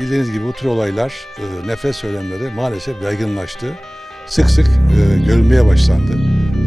Bildiğiniz gibi bu tür olaylar, e, nefret söylemleri maalesef yaygınlaştı. Sık sık e, görülmeye başlandı.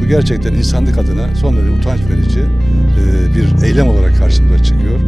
Bu gerçekten insanlık adına son derece utanç verici e, bir eylem olarak karşımıza çıkıyor.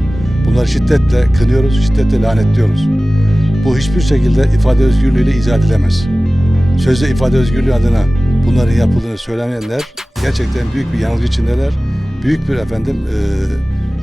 Bunları şiddetle kınıyoruz, şiddetle lanetliyoruz. Bu hiçbir şekilde ifade özgürlüğüyle izah edilemez. Sözde ifade özgürlüğü adına bunların yapıldığını söylemeyenler gerçekten büyük bir yanılgı içindeler. Büyük bir efendim e,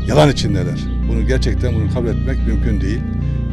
yalan içindeler. Bunu gerçekten bunu kabul etmek mümkün değil.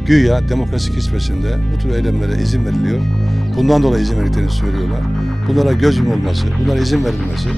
Güya demokrasi kisvesinde bu tür eylemlere izin veriliyor. Bundan dolayı izin verdiklerini söylüyorlar. Bunlara göz yumulması, bunlara izin verilmesi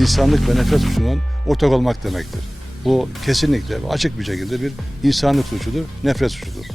insanlık ve nefret suçundan ortak olmak demektir. Bu kesinlikle ve açık bir şekilde bir insanlık suçudur, nefret suçudur.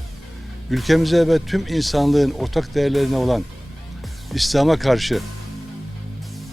Ülkemize ve tüm insanlığın ortak değerlerine olan İslam'a karşı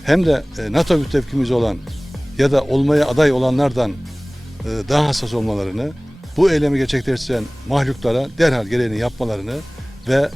hem de e, NATO müttefikimiz olan ya da olmaya aday olanlardan e, daha hassas olmalarını, bu eylemi gerçekleştiren mahluklara derhal gereğini yapmalarını ve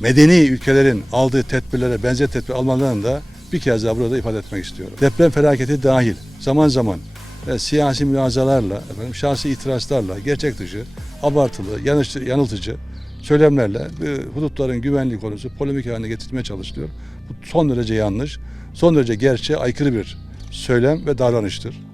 medeni ülkelerin aldığı tedbirlere benzer tedbir almalarını da bir kez daha burada ifade etmek istiyorum. Deprem felaketi dahil zaman zaman e, siyasi mülazalarla, efendim, şahsi itirazlarla, gerçek dışı, abartılı, yanlış, yanıltıcı söylemlerle e, hudutların güvenliği konusu polemik haline getirmeye çalışılıyor. Bu son derece yanlış, son derece gerçeğe aykırı bir söylem ve davranıştır.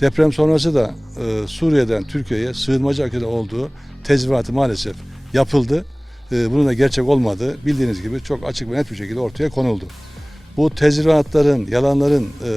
Deprem sonrası da e, Suriye'den Türkiye'ye sığınmacı akıda olduğu tezviratı maalesef yapıldı. E, bunun da gerçek olmadığı bildiğiniz gibi çok açık ve net bir şekilde ortaya konuldu. Bu tezviratların, yalanların, e,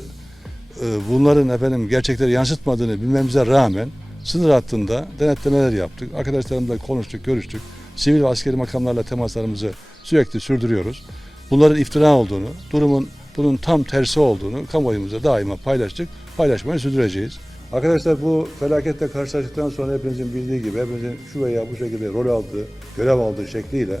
e, bunların efendim gerçekleri yansıtmadığını bilmemize rağmen sınır hattında denetlemeler yaptık. Arkadaşlarımızla konuştuk, görüştük. Sivil ve askeri makamlarla temaslarımızı sürekli sürdürüyoruz. Bunların iftira olduğunu, durumun bunun tam tersi olduğunu kamuoyumuza daima paylaştık. Paylaşmayı sürdüreceğiz. Arkadaşlar bu felaketle karşılaştıktan sonra hepinizin bildiği gibi hepinizin şu veya bu şekilde rol aldığı, görev aldığı şekliyle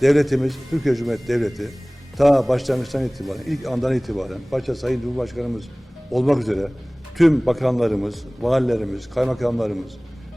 devletimiz, Türkiye Cumhuriyeti Devleti ta başlangıçtan itibaren, ilk andan itibaren başta Sayın Cumhurbaşkanımız olmak üzere tüm bakanlarımız, valilerimiz, kaymakamlarımız,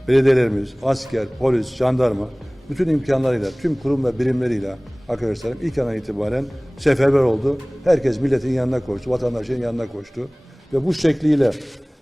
belediyelerimiz, asker, polis, jandarma bütün imkanlarıyla, tüm kurum ve birimleriyle arkadaşlarım ilk andan itibaren seferber oldu. Herkes milletin yanına koştu, vatandaşın yanına koştu. Ve bu şekliyle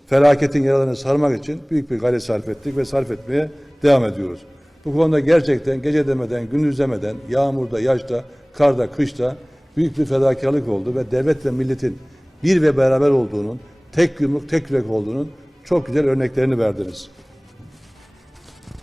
felaketin yaralarını sarmak için büyük bir gayret sarf ettik ve sarf etmeye devam ediyoruz. Bu konuda gerçekten gece demeden, gündüz demeden, yağmurda, yaşta, karda, kışta büyük bir fedakarlık oldu ve devlet ve milletin bir ve beraber olduğunun, tek yumruk, tek yürek olduğunun çok güzel örneklerini verdiniz.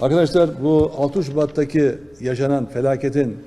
Arkadaşlar bu 6 Şubat'taki yaşanan felaketin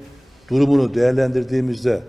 durumunu değerlendirdiğimizde,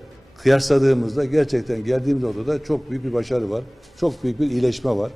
kıyasladığımızda gerçekten geldiğimiz odada çok büyük bir başarı var. Çok büyük bir iyileşme var.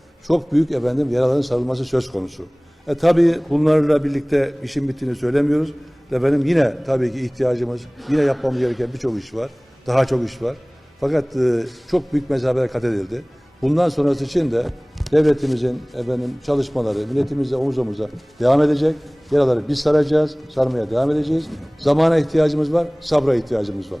Çok büyük efendim yaraların sarılması söz konusu. E tabii bunlarla birlikte işin bittiğini söylemiyoruz. Efendim yine tabii ki ihtiyacımız, yine yapmamız gereken birçok iş var. Daha çok iş var. Fakat e, çok büyük mesafeler kat edildi. Bundan sonrası için de devletimizin efendim çalışmaları milletimizle omuz omuza devam edecek. Yaraları biz saracağız, sarmaya devam edeceğiz. Zamana ihtiyacımız var, sabra ihtiyacımız var.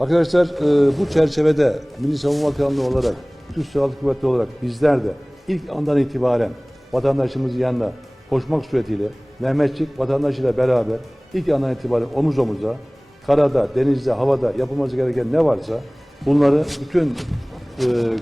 Arkadaşlar e, bu çerçevede Milli Savunma Bakanlığı olarak, Türk Silahlı Kuvvetleri olarak bizler de ilk andan itibaren vatandaşımızın yanına koşmak suretiyle Mehmetçik vatandaşıyla beraber ilk andan itibaren omuz omuza karada, denizde, havada yapılması gereken ne varsa bunları bütün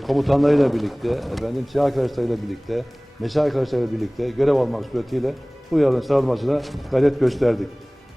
komutanlarıyla birlikte, efendim silah arkadaşlarıyla birlikte, mesai arkadaşlarıyla birlikte görev almak suretiyle bu yararın sağlanmasına gayret gösterdik.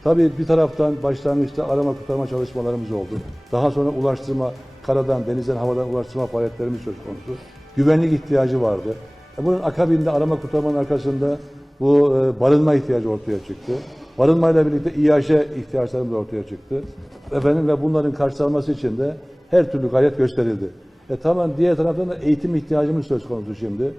Tabii bir taraftan başlangıçta arama kurtarma çalışmalarımız oldu. Daha sonra ulaştırma, karadan, denizden, havadan ulaştırma faaliyetlerimiz söz konusu. Güvenlik ihtiyacı vardı. E bunun akabinde arama kurtarmanın arkasında bu e, barınma ihtiyacı ortaya çıktı. Barınmayla birlikte İAŞ ihtiyaçlarımız ortaya çıktı. Efendim ve bunların karşılanması için de her türlü gayret gösterildi. E tamam diğer taraftan da eğitim ihtiyacımız söz konusu şimdi.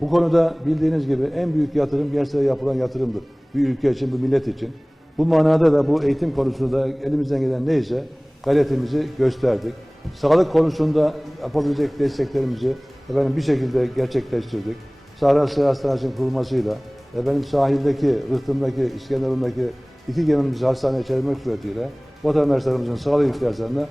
Bu konuda bildiğiniz gibi en büyük yatırım gençlere yapılan yatırımdır. Bir ülke için, bir millet için. Bu manada da bu eğitim konusunda elimizden gelen neyse gayretimizi gösterdik. Sağlık konusunda yapabilecek desteklerimizi efendim bir şekilde gerçekleştirdik. Sahra Sıhhi Hastanesi'nin kurulmasıyla efendim sahildeki, Rıhtım'daki, İskenderun'daki iki gemimizi hastaneye çevirmek suretiyle vatandaşlarımızın sağlık ihtiyaçlarına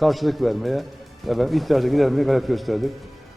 karşılık vermeye, efendim ihtiyaca gidermeye gayret gösterdik.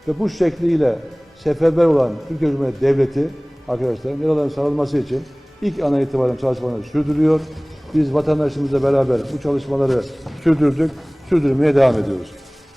Ve bu şekliyle seferber olan Türkiye Cumhuriyeti Devleti arkadaşlar yaraların sarılması için ilk ana itibaren çalışmalarını sürdürüyor. Biz vatandaşımızla beraber bu çalışmaları sürdürdük, sürdürmeye devam ediyoruz.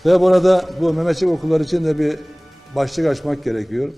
Ve burada bu Mehmetçik okulları için de bir başlık açmak gerekiyor.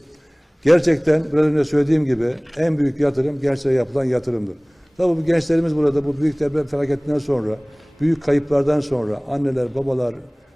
Gerçekten biraz önce söylediğim gibi en büyük yatırım gençlere yapılan yatırımdır. Tabii bu gençlerimiz burada bu büyük deprem felaketinden sonra, büyük kayıplardan sonra anneler, babalar,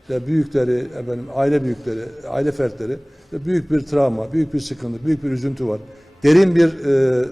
ve büyükleri, efendim, aile büyükleri, aile fertleri ve büyük bir travma, büyük bir sıkıntı, büyük bir üzüntü var. Derin bir e,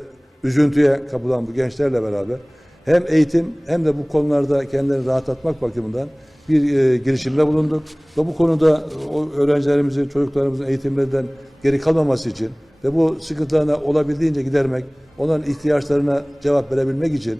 üzüntüye kapılan bu gençlerle beraber hem eğitim hem de bu konularda kendilerini rahatlatmak bakımından bir e, girişimde bulunduk. Ve bu konuda o öğrencilerimizin, çocuklarımızın eğitimlerinden geri kalmaması için ve bu sıkıntılarına olabildiğince gidermek, onların ihtiyaçlarına cevap verebilmek için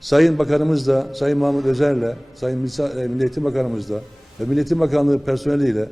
Sayın Bakanımız da, Sayın Mahmut Özer'le, Sayın Milli e, Milli Eğitim Bakanımız da ve Milli Eğitim Bakanlığı personeliyle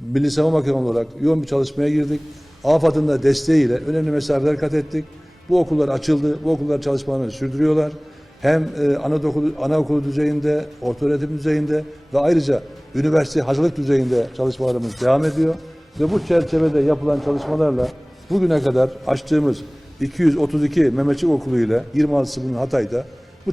Milli Savunma Bakanı olarak yoğun bir çalışmaya girdik. AFAD'ın da desteğiyle önemli mesafeler kat ettik. Bu okullar açıldı. Bu okullar çalışmalarını sürdürüyorlar. Hem e, anaokulu, anaokulu düzeyinde, ortaöğretim düzeyinde ve ayrıca üniversite hazırlık düzeyinde çalışmalarımız devam ediyor. Ve bu çerçevede yapılan çalışmalarla bugüne kadar açtığımız 232 Mehmetçik Okulu ile 26'sı bunun Hatay'da bu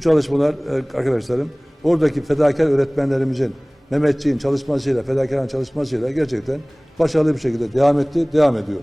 çalışmalar e, arkadaşlarım oradaki fedakar öğretmenlerimizin Mehmetçiğin çalışmasıyla, fedakarın çalışmasıyla gerçekten başarılı bir şekilde devam etti, devam ediyor.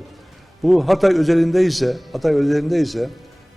Bu Hatay özelinde ise, Hatay özelinde ise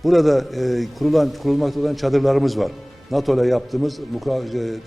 burada e, kurulan, kurulmakta olan çadırlarımız var. NATO ile yaptığımız muka, e,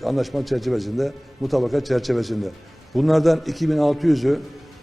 anlaşma çerçevesinde, mutabakat çerçevesinde. Bunlardan 2600'ü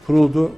kuruldu,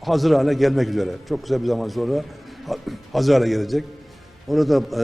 hazır hale gelmek üzere. Çok kısa bir zaman sonra ha- hazır hale gelecek. Orada e,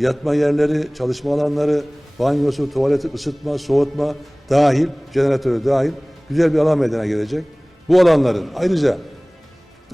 yatma yerleri, çalışma alanları, banyosu, tuvaleti, ısıtma, soğutma dahil, jeneratörü dahil güzel bir alan meydana gelecek. Bu alanların ayrıca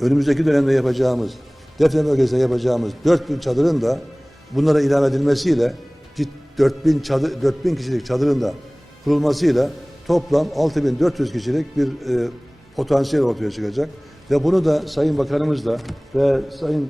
önümüzdeki dönemde yapacağımız, defne bölgesinde yapacağımız 4000 çadırın da bunlara ilave edilmesiyle cid- 4000 çadır 4000 kişilik çadırın da kurulmasıyla toplam 6400 kişilik bir e, potansiyel ortaya çıkacak ve bunu da Sayın Bakanımız da ve Sayın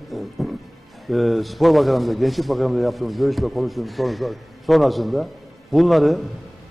e, e, Spor Bakanımızla, Gençlik Bakanımızla yaptığımız görüşme konuştuğumuz sonrası- sonrasında bunları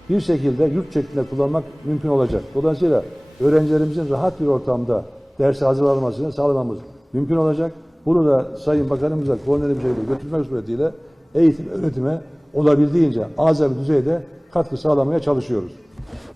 bir şekilde yurt şeklinde kullanmak mümkün olacak. Dolayısıyla öğrencilerimizin rahat bir ortamda derse hazırlanmasını sağlamamız mümkün olacak. Bunu da Sayın Bakanımıza koordineli bir şekilde götürmek suretiyle eğitim, öğretime olabildiğince azami düzeyde katkı sağlamaya çalışıyoruz.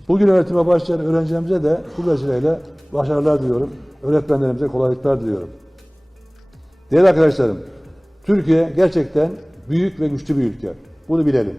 Bugün öğretime başlayan öğrencilerimize de bu vesileyle başarılar diliyorum. Öğretmenlerimize kolaylıklar diliyorum. Değerli arkadaşlarım, Türkiye gerçekten büyük ve güçlü bir ülke. Bunu bilelim.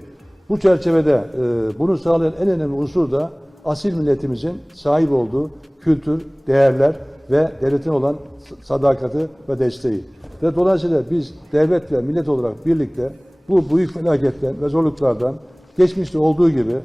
Bu çerçevede e, bunu sağlayan en önemli unsur da asil milletimizin sahip olduğu kültür, değerler ve devletin olan sadakati ve desteği. Ve dolayısıyla biz devlet ve millet olarak birlikte bu büyük felaketten ve zorluklardan geçmişte olduğu gibi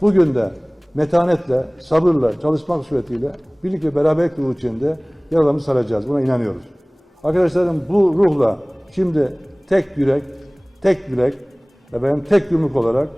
bugün de metanetle, sabırla çalışmak suretiyle birlik ve beraberlik ruhu içinde yaralarımızı saracağız. Buna inanıyoruz. Arkadaşlarım bu ruhla şimdi tek yürek, tek bilek, efendim tek yumruk olarak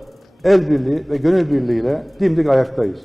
el birliği ve gönül birliğiyle dimdik ayaktayız.